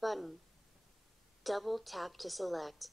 button. Double tap to select.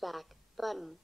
Back button.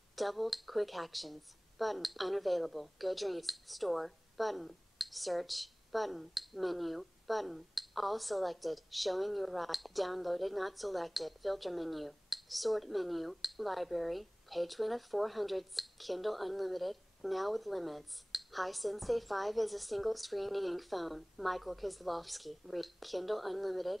Double quick actions button unavailable. Go Goodreads store button. Search button. Menu button. All selected showing your right. Downloaded not selected. Filter menu. Sort menu. Library. Page 1 of 400. Kindle Unlimited. Now with limits. Hisense 5 is a single screen ink phone. Michael Kozlowski. Read Kindle Unlimited.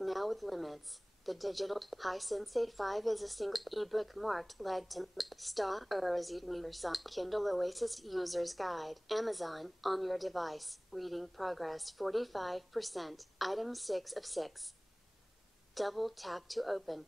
Now with limits. The digital Hisense 5 is a single ebook marked Legton Star Mirror Kindle Oasis User's Guide. Amazon on your device. Reading progress 45%. Item 6 of 6. Double tap to open.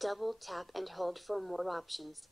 Double tap and hold for more options.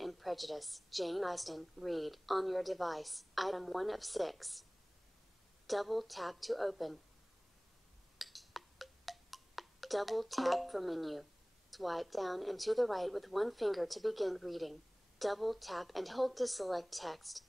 and Prejudice, Jane Austen, read, on your device, item 1 of 6. Double tap to open. Double tap for menu. Swipe down and to the right with one finger to begin reading. Double tap and hold to select text.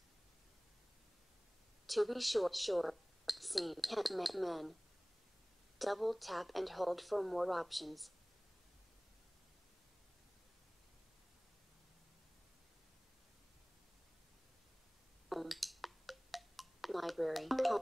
To be sure, sure. Scene, men. Double tap and hold for more options. Home. Library. Home.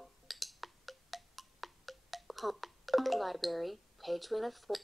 Home. Library. Page 1 of 4.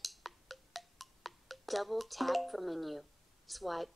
Double tap for menu. Swipe.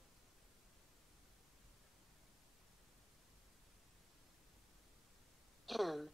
Hem.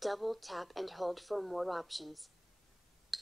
Double tap and hold for more options.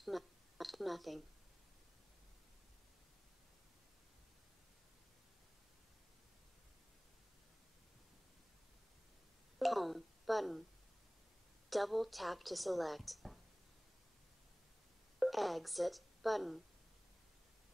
No, nothing. Home button. Double tap to select. Exit button.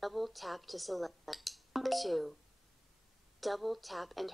Double tap to select. 2. Double tap and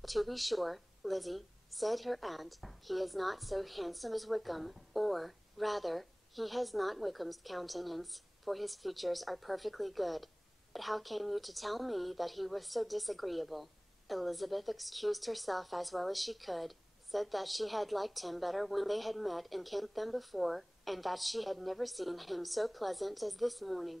To be sure, Lizzie, said her aunt, he is not so handsome as Wickham, or, rather, he has not Wickham's countenance, for his features are perfectly good. But how came you to tell me that he was so disagreeable? Elizabeth excused herself as well as she could, said that she had liked him better when they had met in Kent than before, and that she had never seen him so pleasant as this morning.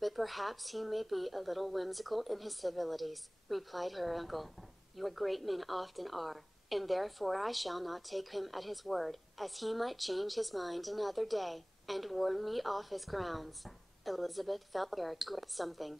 But perhaps he may be a little whimsical in his civilities, replied her uncle. Your great men often are, and therefore I shall not take him at his word, as he might change his mind another day, and warn me off his grounds. Elizabeth felt there something.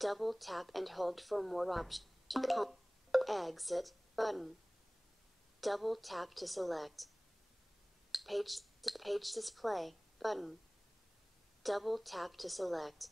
Double tap and hold for more options. Exit button. Double tap to select. Page page display button. Double tap to select.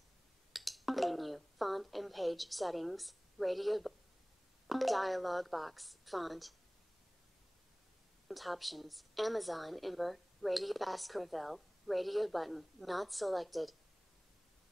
Menu, font and page settings, radio dialog box, font. Options, Amazon Ember, Radio Baskerville, radio button, not selected.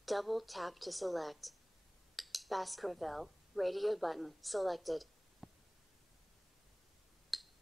Double tap to select. Baskerville, Radio button selected.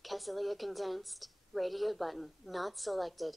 Caecilia condensed. Radio button not selected.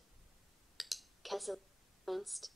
Kessel condensed.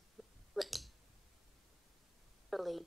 Early.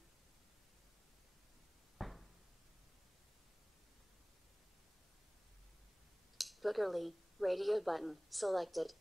Bookerly. Radio button selected.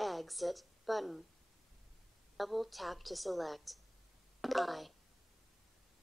Exit button. Double tap to select. I.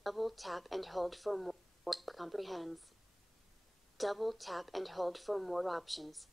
Double tap and hold for more, comprehends. Double tap and hold for more options.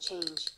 Change.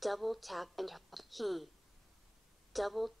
Double tap and he. Double.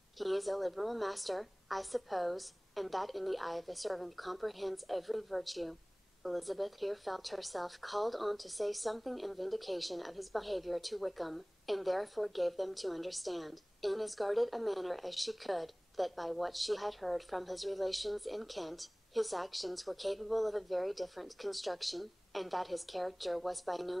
He is a liberal master, I suppose, and that in the eye of a servant comprehends every virtue. Elizabeth here felt herself called on to say something in vindication of his behavior to Wickham, and therefore gave them to understand, in as guarded a manner as she could, that by what she had heard from his relations in Kent, his actions were capable of a very different construction, and that his character was by no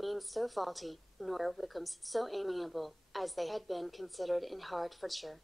means so faulty, nor Wickham's so amiable, as they had been considered in Hertfordshire.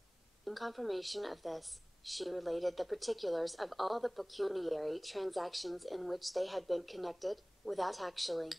In confirmation of this, she related the particulars of all the pecuniary transactions in which they had been connected, without actually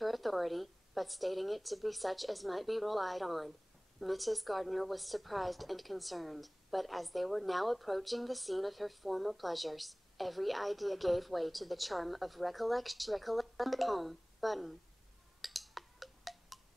her authority, but stating it to be such as might be relied on. Mrs. Gardiner was surprised and concerned. But as they were now approaching the scene of her former pleasures, every idea gave way to the charm of recollection. Recollect home button.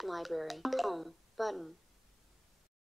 Library home button.